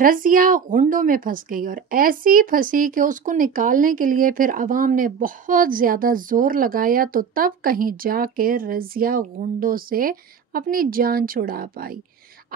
رضیہ غنڈوں میں پھنس گئی اور ایسی پھنسی کہ اس کو نکالنے کے لیے پھر عوام نے بہت زیادہ زور لگایا تو تب کہیں جا کے رضیہ غنڈوں سے اپنی جان چھڑا پائی۔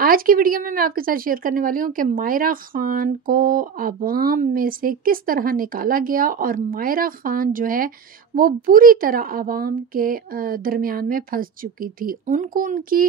آج کی ویڈیو میں میں آپ کے ساتھ شیئر کرنے والی ہوں کہ مائرہ خان کو عوام میں سے کس طرح نکالا گیا اور مائرہ خان جو ہے وہ بری طرح عوام کے درمیان میں پھنس چکی تھی۔ ان کو ان کی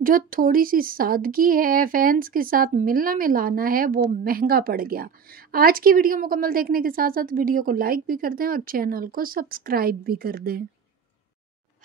جو تھوڑی سی سادگی ہے، فینس کے ساتھ ملنا ملانا ہے، وہ مہنگا پڑ گیا۔ آج کی ویڈیو مکمل دیکھنے کے ساتھ ساتھ ویڈیو کو لائک بھی کر دیں اور چینل کو سبسکرائب بھی کر دیں۔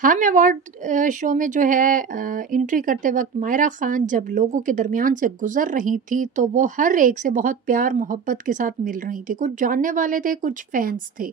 ہم ایوارڈ شو میں جو ہے انٹری کرتے وقت مائرہ خان جب لوگوں کے درمیان سے گزر رہی تھی تو وہ ہر ایک سے بہت پیار، محبت کے ساتھ مل رہی تھی۔ کچھ جاننے والے تھے، کچھ فینس تھے۔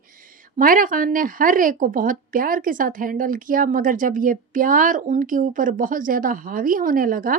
مائرہ خان نے ہر ایک کو بہت پیار کے ساتھ ہینڈل کیا، مگر جب یہ پیار ان کے اوپر بہت زیادہ حاوی ہونے لگا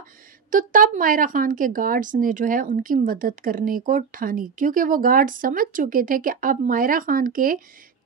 تو تب مائرہ خان کے گارڈز نے جو ہے ان کی مدد کرنے کو ٹھانی۔ کیونکہ وہ گارڈ سمجھ چکے تھے کہ اب مائرہ خان کے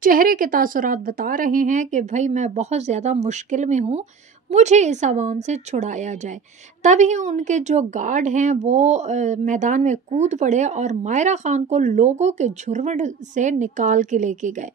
چہرے کے تاثرات بتا رہے ہیں کہ بھائی میں بہت زیادہ مشکل میں ہوں، مجھے اس عوام سے چھڑایا جائے۔ تبھی ان کے جو گارڈ ہیں وہ میدان میں کود پڑے اور مائرہ خان کو لوگوں کے جھرمٹ سے نکال کے لے کے گئے۔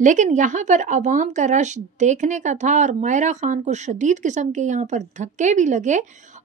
لیکن یہاں پر عوام کا رش دیکھنے کا تھا اور مائرہ خان کو شدید قسم کے یہاں پر دھکے بھی لگے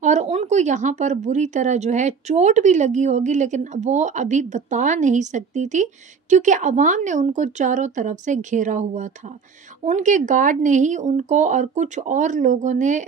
اور ان کو یہاں پر بری طرح جو ہے چوٹ بھی لگی ہوگی، لیکن وہ ابھی بتا نہیں سکتی تھی کیونکہ عوام نے ان کو چاروں طرف سے گھیرا ہوا تھا۔ ان کے گارڈ نے ہی ان کو اور کچھ اور لوگوں نے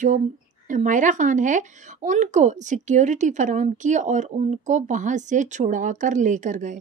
جو مائرہ خان ہے، ان کو سیکیورٹی فراہم کی اور ان کو وہاں سے چھڑا کر لے کر گئے۔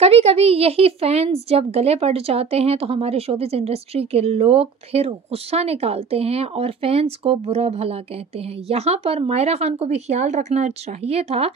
کبھی کبھی یہی فینز جب گلے پڑ جاتے ہیں تو ہمارے شوبز انڈسٹری کے لوگ پھر غصہ نکالتے ہیں اور فینز کو برا بھلا کہتے ہیں۔ یہاں پر مائرہ خان کو بھی خیال رکھنا چاہیے تھا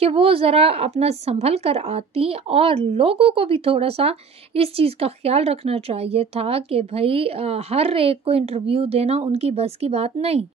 کہ وہ ذرا اپنا سنبھل کر آتی اور لوگوں کو بھی تھوڑا سا اس چیز کا خیال رکھنا چاہیے تھا کہ بھائی ہر ایک کو انٹرویو دینا ان کی بس کی بات نہیں۔